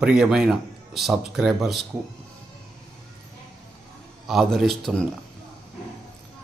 ప్రియమైన సబ్స్క్రైబర్స్కు ఆదరిస్తున్న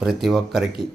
ప్రతి ఒక్కరికి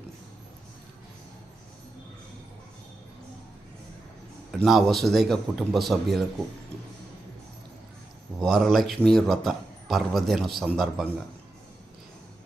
నా వసుదైక కుటుంబ సభ్యులకు వరలక్ష్మి వ్రత పర్వదిన సందర్భంగా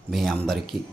మీ అందరికీ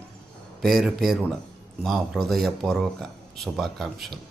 పేరు పేరున నా హృదయపూర్వక శుభాకాంక్షలు.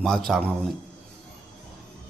మా ఛానల్ని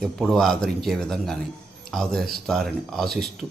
ఎప్పుడూ ఆదరించే విధంగానే ఆదరిస్తారని ఆశిస్తూ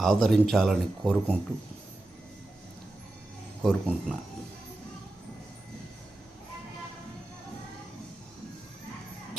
ఆదరించాలని కోరుకుంటూ కోరుకుంటున్నాను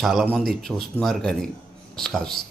చాలామంది చూస్తున్నారు కానీ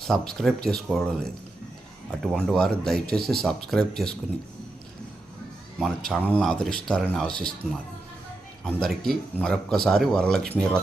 సబ్స్క్రైబ్ చేసుకోవడం లేదు. అటువంటి వారు దయచేసి సబ్స్క్రైబ్ చేసుకుని మన ఛానల్ని ఆదరిస్తారని ఆశిస్తున్నాను. అందరికీ మరొక్కసారి వరలక్ష్మి వ్రత